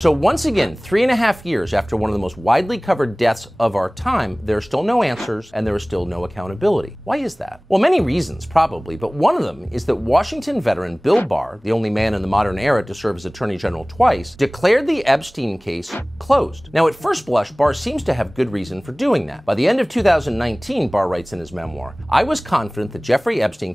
So, once again, three and a half years after one of the most widely covered deaths of our time, there are still no answers and there is still no accountability. Why is that? Well, many reasons, probably, but one of them is that Washington veteran Bill Barr, the only man in the modern era to serve as Attorney General twice, declared the Epstein case closed. Now, at first blush, Barr seems to have good reason for doing that. By the end of 2019, Barr writes in his memoir, I was confident that Jeffrey Epstein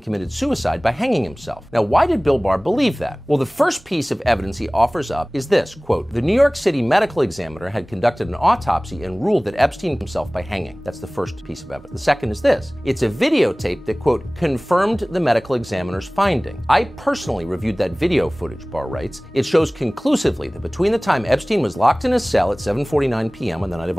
committed suicide by hanging himself. Now, why did Bill Barr believe that? Well, the first piece of evidence he offers up is this quote, the New York City medical examiner had conducted an autopsy and ruled that Epstein himself by hanging. That's the first piece of evidence. The second is this it's a videotape that, quote, confirmed the medical examiner's finding. I personally reviewed that video footage, Barr writes. It shows conclusively that between the time Epstein was locked in his cell at 7:49 p.m. on the night of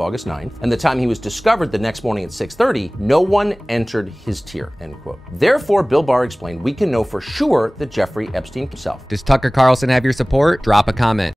August 9th and the time he was discovered the next morning at 6:30, no one entered his tier, end quote. Therefore, Bill Barr explained, we can know for sure that Jeffrey Epstein himself. Does Tucker Carlson have your support? Drop a comment.